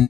Yo,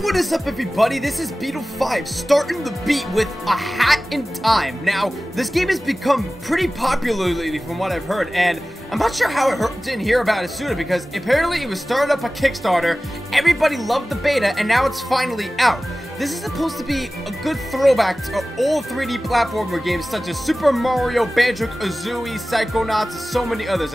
what is up everybody? This is Beatle5, starting the beat with A Hat in Time. Now, this game has become pretty popular lately from what I've heard, and I'm not sure how I didn't hear about it sooner, because apparently it was started up a Kickstarter, everybody loved the beta, and now it's finally out. This is supposed to be a good throwback to old 3D platformer games such as Super Mario, Banjo-Kazooie, Psychonauts, and so many others,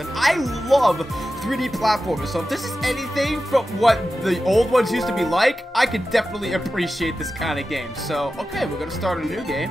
and I love 3D platformers, so if this is anything from what the old ones used to be like, I could definitely appreciate this kind of game. So, okay, we're gonna start a new game.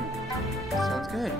Sounds good.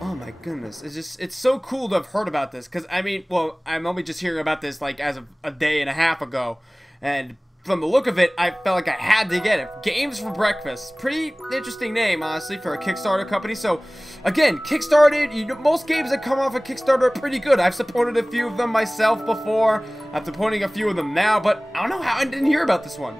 Oh my goodness, it's just, it's so cool to have heard about this, because, I mean, well, I'm only just hearing about this, like, as of a day and a half ago, and from the look of it, I felt like I had to get it. Gears for Breakfast. Pretty interesting name, honestly, for a Kickstarter company. So, again, Kickstarted, you know, most games that come off a Kickstarter are pretty good. I've supported a few of them myself before. I'm supporting a few of them now, but I don't know how I didn't hear about this one.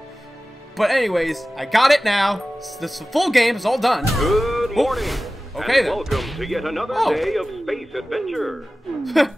But anyways, I got it now. This full game is all done. Good oh, morning. Okay, and then. welcome to yet another Oh. day of space adventure.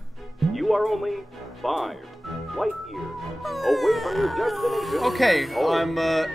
you are only five light years away from your destination. Okay. I'm, uh,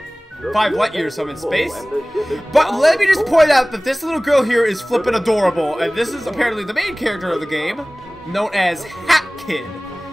five light years tank I'm in space. and the ship is But let me just point out that this little girl here is flippin' adorable, and this is apparently the main character of the game, known as Hat Kid.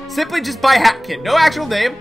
Simply just by Hat Kid, no actual name.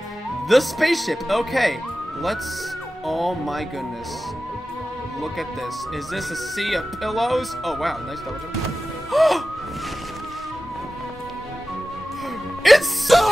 The spaceship. Okay, let's. Oh my goodness. Look at this. Is this a sea of pillows? Oh wow, nice double jump. it's so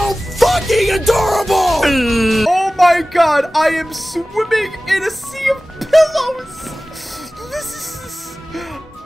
fucking adorable! Oh my god, I am swimming in a sea of pillows! This is...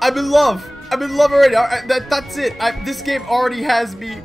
I'm in love. I'm in love already. I- that, that's it. I, this game already has me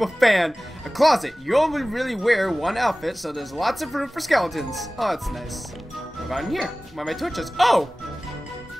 a fan. A closet. You only really wear one outfit, so there's lots of room for skeletons. Oh, that's nice. What about in here? Why my torches? Oh!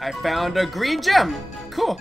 I found a green gem. Cool.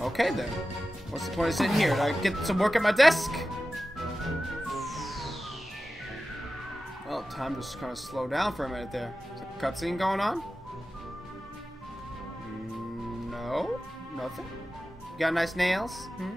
Okay then. What's the point of sitting here? Do I get some work at my desk? Time just kind of slow down for a minute there. Is a cutscene going on? No, nothing. You got nice nails? Hmm?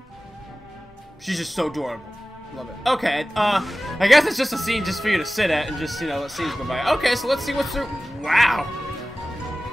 She's just so adorable. Love it. Okay, uh, I guess it's just a scene just for you to sit at and just, you know, let scenes go by. Okay, so let's see what's through. Wow!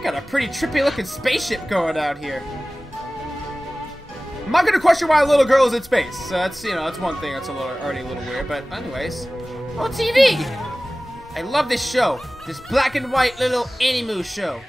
Got a pretty trippy looking spaceship going out here. I'm not gonna question why a little girl is in space. So that's, you know, that's one thing that's a little, already a little weird, but anyways. Oh, TV! I love this show. This black and white little animu show.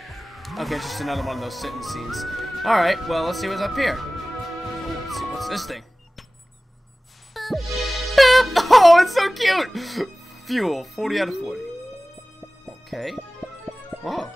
Okay, just another one of those sitting scenes. Alright, well, let's see what's up here. Let's see, what's this thing? oh, it's so cute! Fuel, 40 out of 40. Okay. Wow.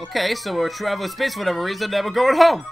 Okay, so we're traveling space for whatever reason, then we're going home.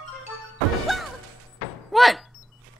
What?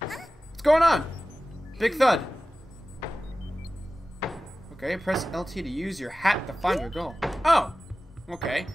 What's going on? Big thud. Okay, press LT to use your hat to find your goal. Oh, okay.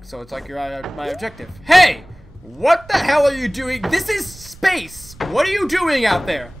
So it's like you're uh, my objective. Hey! What the hell are you doing? This is space! What are you doing out there?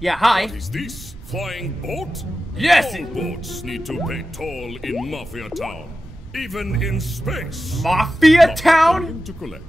Yeah, hi. Is this flying boat? Yes, All boats need to pay toll in Mafia Town, even in space. Mafia Mafia Town? To collect.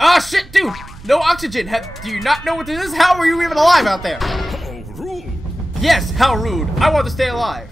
Ah, shit, dude! No oxygen! Ha do you not know what this is? How are you even alive out there? How rude! Yes, how rude. I want to stay alive.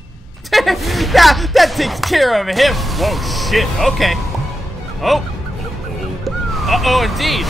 that, that takes care of him. Whoa, shit. Okay. Oh. Uh-oh, indeed.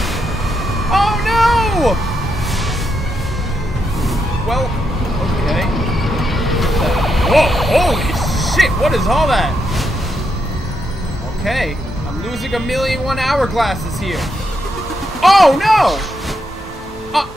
Oh, no! Well, okay. Whoa, holy shit, what is all that? Okay, I'm losing a million one hourglasses here. Oh, no! Uh,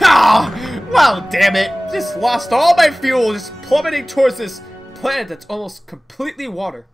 Ah, well, damn it. Just lost all my fuel just plummeting towards this planet that's almost completely water.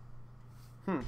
Hmm.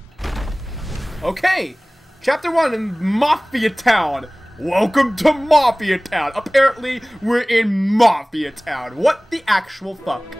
Okay. Chapter 1 in Mafia Town. Welcome to Mafia Town. Apparently, we're in Mafia Town. What the actual fuck?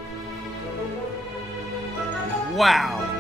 Wow.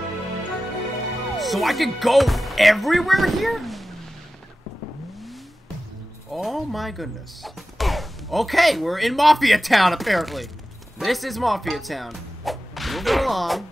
So I can go everywhere here? Oh my goodness. Okay, we're in Mafia Town, apparently. This is Mafia Town. Moving along.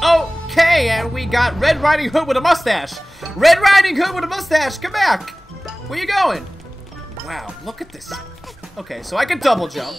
Okay, and we got Red Riding Hood with a mustache. Red Riding Hood with a mustache, come back. Where you going? Wow, look at this. Okay, so I can double jump.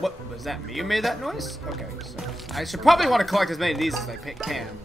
What, was that me who made that noise? Okay, so I should probably want to collect as many of these as I can.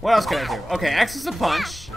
What else can I do? Okay, X is a punch.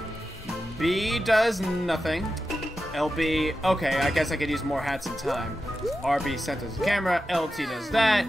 B does nothing. LB, okay, I guess I could use more hats in time. RB centers the camera. LT does that.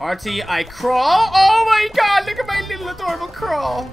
RT, I crawl. Oh my god, look at my little adorable crawl.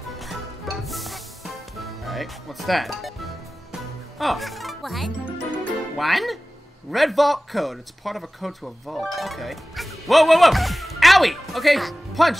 Alright, what's that? Oh. What? One? Red vault code. It's part of a code to a vault. Okay. Whoa, whoa, whoa! Owie! Okay, punch.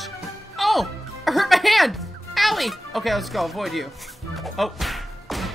Oh! I hurt my hand! Owie! Okay, let's go. Avoid you. Oh.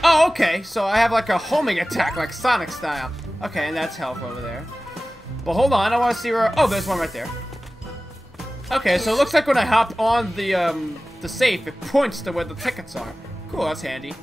Oh, okay. So I have like a homing attack, like Sonic style. Okay, and that's health over there. But hold on, I want to see where... Oh, there's one right there. Okay, so it looks like when I hop on the, um, the safe, it points to where the tickets are. Cool, that's handy.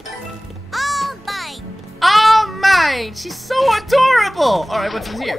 All mine. Oh mine! She's so adorable! Alright, what's in here?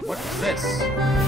What is this?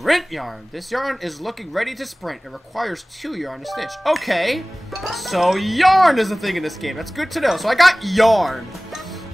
Sprint yarn. This yarn is looking ready to sprint. It requires two yarn to stitch. Okay. So yarn is a thing in this game. That's good to know. So I got yarn.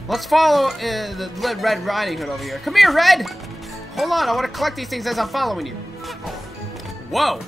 Let's follow uh, the Red Riding Hood over here. Come here, Red! Hold on, I want to collect these things as I'm following you. Whoa.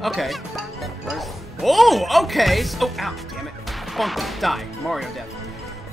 Okay. Where's... Oh, okay. Oh, ow, damn it. Bunk, die. Mario death.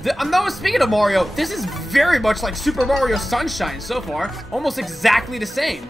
The, I'm not speaking of Mario. This is very much like Super Mario Sunshine so far. Almost exactly the same.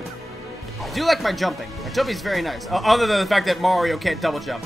I do like my jumping. My jumping is very nice. Uh, other than the fact that Mario can't double jump.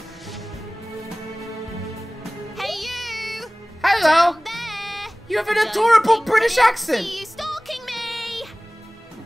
Hey you! Hello. There! You have an Don't adorable British accent. See you stalking me!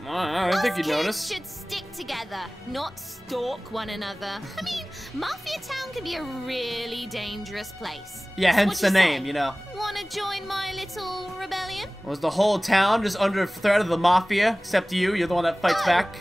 Uh, I don't think you Us kids noticed. should stick together, not stalk one another. I mean, Mafia Town can be a really dangerous place. Yeah, hence What'd the you name, say? you know. Wanna join my little rebellion? Was the whole town just under threat of the mafia, except you? You're the one that fights Oh, back.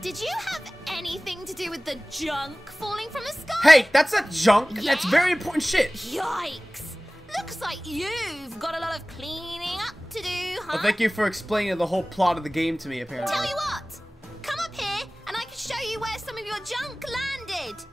By the way, did you have anything to do with the junk falling from the sky? Hey, that's not junk. That's very important shit. Yikes! Looks like you've got a lot of cleaning up to do, huh? Well, thank you for explaining the whole plot of the game to me, apparently. Tell you what, come up here and I can show you where some of your junk landed.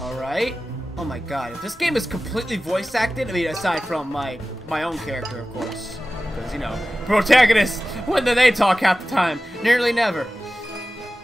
Alright. Oh my god, if this game is completely voice acted, I mean, aside from my my own character, of course. Because, you know, protagonists, when do they talk half the time? Nearly never.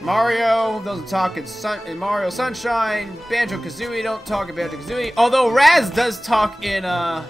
Mario doesn't talk in, sun, in Mario Sunshine. Banjo-Kazooie don't talk in Banjo-Kazooie. Although Raz does talk in, uh,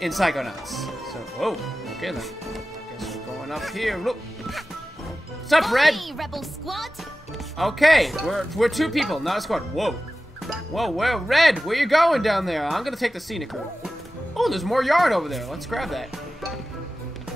in Psychonauts. So, whoa, okay then. I guess we're going up here. Look. What's up, Red? Hey, Rebel Squad. Okay, we're we're two people, not a squad. Whoa, whoa, whoa, Red, where you going down there? I'm gonna take the scenic route. Oh, there's more yarn over there. Let's grab that.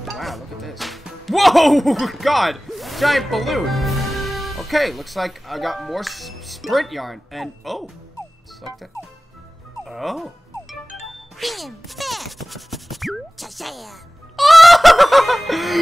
Wow, look at this. Whoa, God, giant balloon. Okay, looks like I got more sprint yarn, and oh, suck that. Oh. Bam. Oh! Shazam.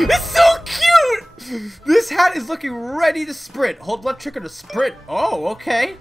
it's so cute! This hat is looking ready to sprint. Hold left trigger to sprint. Oh, okay.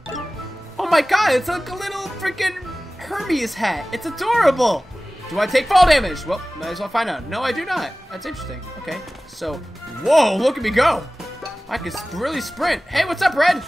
Oh my god, it's like a little freaking Hermes hat. It's adorable. Do I take fall damage? Well, might as well find out. No, I do not. That's interesting. Okay, so, whoa, look at me go. I can sp- really sprint. Hey, what's up, Red?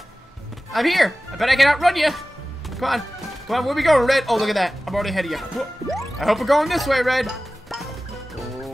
I'm here. I bet I can outrun you. Come on. Come on, where we going, Red? Oh, look at that. I'm already ahead of you. I hope we're going this way, Red.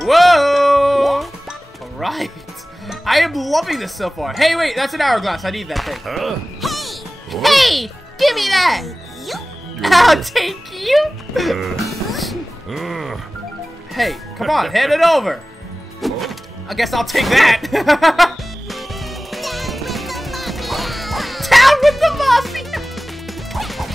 Whoa! Alright. I am loving this so far. Hey, wait, that's an hourglass. I need that thing. Huh? Hey! Give me that! I'll take you! Uh, uh. hey, come on, hand it over. I guess I'll take that.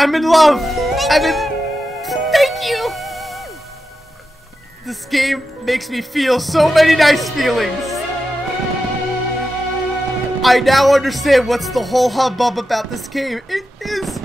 I'm in love. I'm in... Thank you! This game makes me feel so many nice feelings. I now understand what's the whole hubbub about this game. It is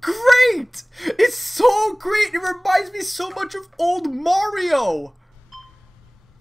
great! It's so great! It reminds me so much of old Mario!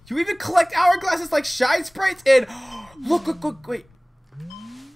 You even collect hourglasses like shine sprites and look, look, look, wait.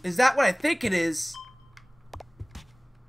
Is that what I think it is?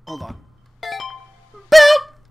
Hold on.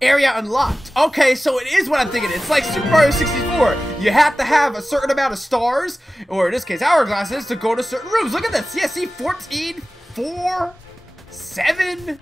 Area unlocked. Okay, so it is what I'm thinking. It's like Super Mario 64. You have to have a certain amount of stars, or in this case, hourglasses, to go to certain rooms. Look at this. Yeah, see, 14, 4, 7.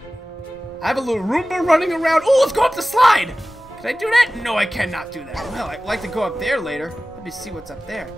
I have a little Roomba running around. Oh, let's go up the slide. Can I do that? No, I cannot do that. Well, I'd like to go up there later. Let me see what's up there.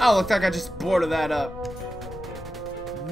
Oh, looks like I just boarded that up.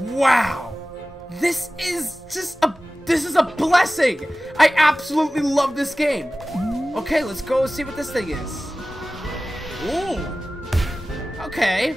Wow. This is just a this is a blessing. I absolutely love this game. Okay, let's go see what this thing is. Ooh. Okay.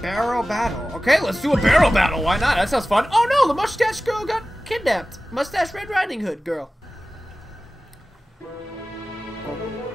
Barrel battle. Okay, let's do a barrel battle. Why not? That sounds fun. Oh no, the mustache girl got kidnapped. Mustache Red Riding Hood girl.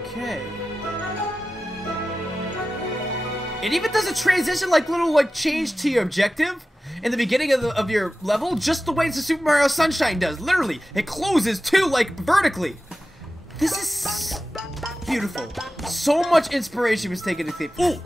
Okay. It even does a transition, like little like change to your objective in the beginning of, the, of your level, just the way the Super Mario Sunshine does. Literally, it closes too, like vertically. This is beautiful. So much inspiration was taken to theme. Ooh,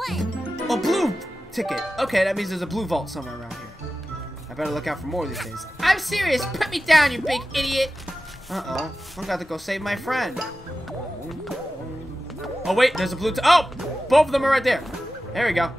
a blue ticket. Okay, that means there's a blue vault somewhere around here. I better look out for more of these days. I'm serious. Put me down, you big idiot. Uh-oh. I'm about to go save my friend. Oh, wait. There's a blue... Oh! Both of them are right there. There we go.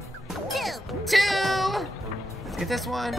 Two. Two. Let's get this one.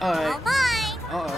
All right. Uh-oh.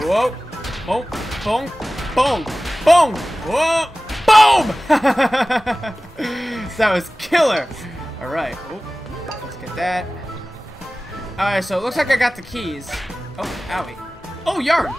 Whoa. Boom. Boom. Boom. Boom. Whoa. Boom! that was killer. All right. Oh, let's get that. All right, so it looks like I got the keys. Oh, owie. Oh, yarn.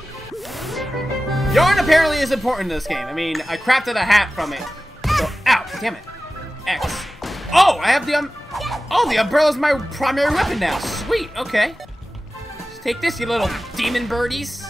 Yarn apparently is important in this game. I mean, I crafted a hat from it. So, ow, damn it. X. Oh, I have the um. Oh, the umbrella's my primary weapon now. Sweet. Okay. Just take this, you little demon birdies.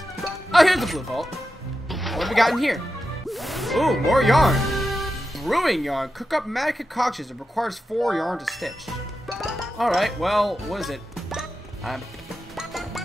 Oh, here's the blue vault. What have we got in here? Ooh, more yarn. Brewing yarn. Cook up magic concoctions. It requires four yarn to stitch. Alright, well, what is it? I'm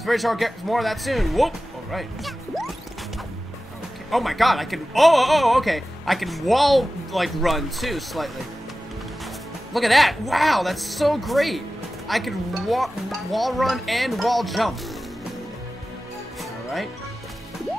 very sure I'll get more of that soon. Whoop! Alright. Okay. Oh my god, I can... Oh, oh, oh, okay. I can wall, like, run, too, slightly. Look at that! Wow, that's so great! I can wa wall run and wall jump. Alright.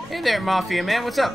Hey there, Mafia man, what's up?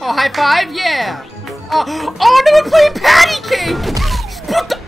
Oh, high five? Yeah! Oh, oh no, we're playing Patty Cake! What the?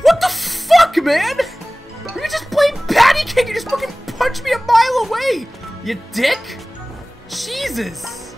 What the fuck, man? We just playing Patty Cake and just fucking punched me a mile away! You dick! Jesus!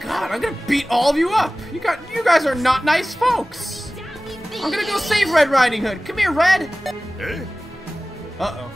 God, I'm gonna beat all of you up! You got, you guys are not nice folks! I'm gonna go save Red Riding Hood! Come here, Red! Eh? Uh-oh.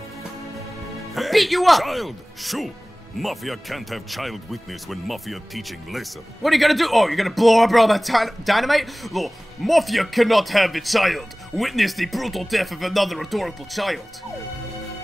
Hey, beat you up! Child, shoot! Mafia can't have child witness when Mafia teaching lesson. What are you gonna do? Oh, you're gonna blow up all that dynamite? Well, Mafia cannot have a child witness the brutal death of another adorable child.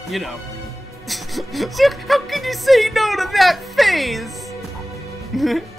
You know. How can you say no to that phase?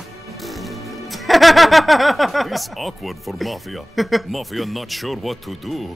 It's awkward for Mafia. Mafia not sure what to do.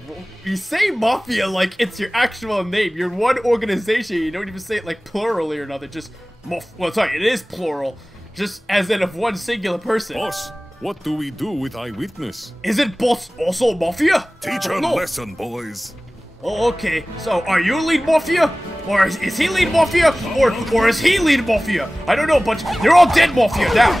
You say mafia like it's your actual name. You're one organization. You don't even say it like plurally or nothing. Just maf. Well, sorry, it is plural. Just as in of one singular person. Boss, what do we do with eyewitness? Is it boss also mafia? Teach her no. lesson, boys. Oh, okay. So, are you lead mafia? Or is, is he lead mafia? Or or is he lead mafia? I don't know, but you're all dead mafia now.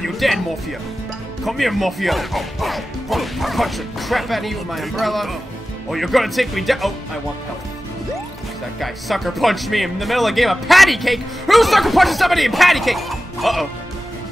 You're dead mafia. Come here, mafia. I'll punch the crap out of you with my umbrella. Or you're gonna take me down. Oh, I want help. That guy sucker punched me in the middle of the game of patty cake. Who sucker punches somebody in patty cake? Uh-oh.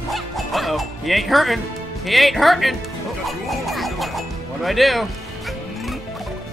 Uh-oh. He ain't hurting. He ain't hurting. What do I do?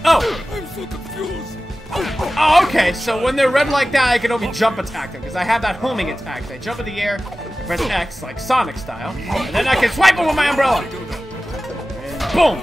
Oh! I'm so confused. Oh, okay. So when they're red like that, I can only jump attack them because I have that homing attack. I jump in the air, press X like Sonic style, and then I can swipe them with my umbrella. And boom!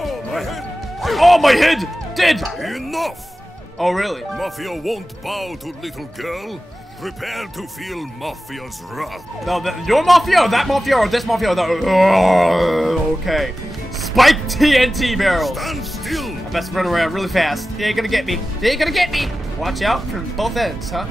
Oh, my head! Dead! Enough! Oh, really? Mafia won't bow to little girl. Prepare to feel Mafia's wrath. No, the, your mafia that mafia or this mafia? The, oh, okay. Spike TNT barrels. Stand still. I best run around really fast. They ain't gonna get me. They ain't gonna get me. Watch out from both ends, huh?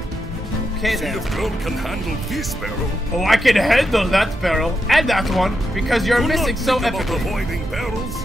Okay See then. if girl can handle this barrel. Oh, I can handle that barrel and that one because you're Do missing so think about epically. avoiding barrels.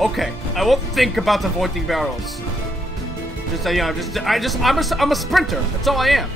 Okay, I won't think about avoiding barrels. Just uh, you know, just I just I'm a I'm a sprinter. That's all I am.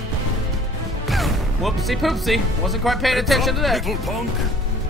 Whoopsie poopsie. Wasn't quite paying attention to that. Little punk.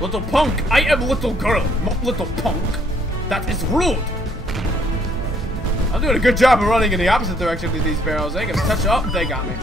Little punk. I am little girl, not little punk. That is rude. I'm doing a good job of running in the opposite direction of these barrels. They gonna touch up. they got me.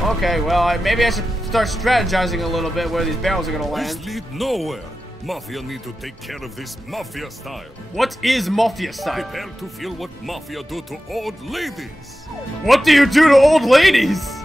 Okay, well, I, maybe I should start strategizing a little bit where these barrels are gonna land. This lead nowhere. Mafia need to take care of this mafia style. What is mafia style? Prepare to feel what mafia do to old ladies. What do you do to old ladies?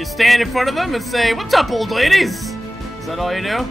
You stand in front of them and say, What's up, old ladies? Is that all you do?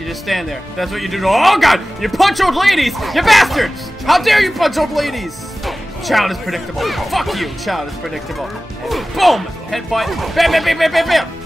You just stand there. That's what you do Oh god! You punch old ladies! You bastards! How dare you punch old ladies! Child is predictable. Fuck you, child is predictable. Boom! Headbutt. Bam, bam, bam, bam, bam, bam!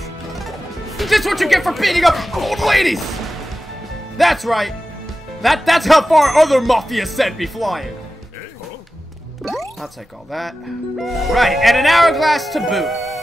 This is what you get for beating up old ladies! That's right. That that's how far other mafia sent me flying. I'll take all that. Right, and an hourglass to boot.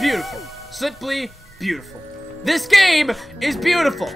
Beautiful. Simply beautiful. This game is beautiful.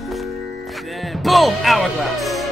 Then, boom, hourglass.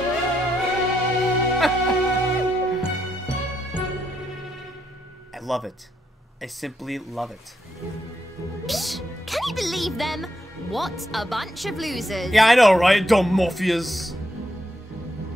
I love it. I simply love it. Psh, can you believe them? What a bunch of losers. Yeah, I know, right? Dumb mafias.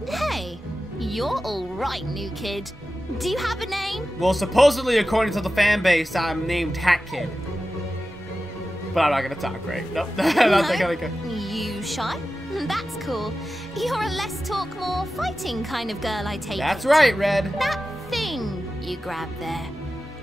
Hey, you're all right, new kid. Do you have a name? Well, supposedly, according to the fan base, I'm named Hat Kid. But I'm not gonna talk, right? Nope. Not No? gonna go. You shy? That's cool. You're a less talk, more fighting kind of girl, I take That's it. right, Red. That thing you grabbed there.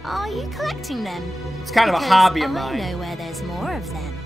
Are you collecting them? It's kind of a hobby of mine. I know where there's more of them.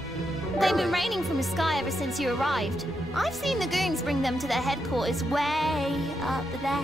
They've been raining from the sky ever since you arrived. I've seen the goons bring them to their headquarters way up there.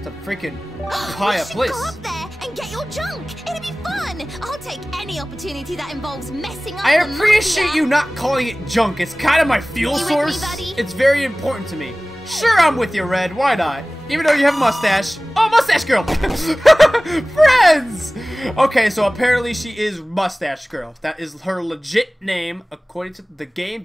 It's a freaking high we up should place. go up there and get your junk. It'll be fun. I'll take any opportunity that involves messing up. I appreciate you not calling it junk. It's kind of my fuel You me, source. buddy? It's very important to me. Sure, I'm with you, Red. Why not? Even though you have a mustache. Oh, mustache girl. Friends. Okay, so apparently she is mustache girl. That is her legit name, according to the game.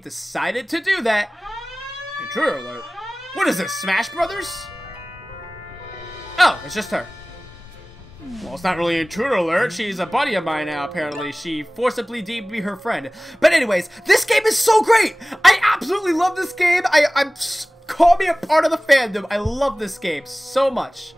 Decided to do that. Intruder alert. What is this? Smash Brothers? Oh, it's just her. Well, it's not really intruder alert. She's a buddy of mine now, apparently. She forcibly deemed me her friend. But anyways, this game is so great! I absolutely love this game. I, I'm... Call me a part of the fandom. I love this game so much.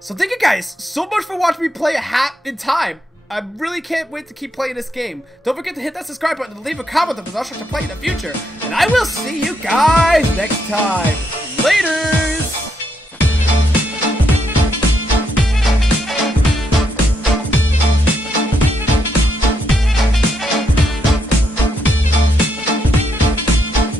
So thank you guys so much for watching me play a hat in time. I really can't wait to keep playing this game. Don't forget to hit that subscribe button and leave a comment if there's to play in the future. And I will see you guys next time. Later.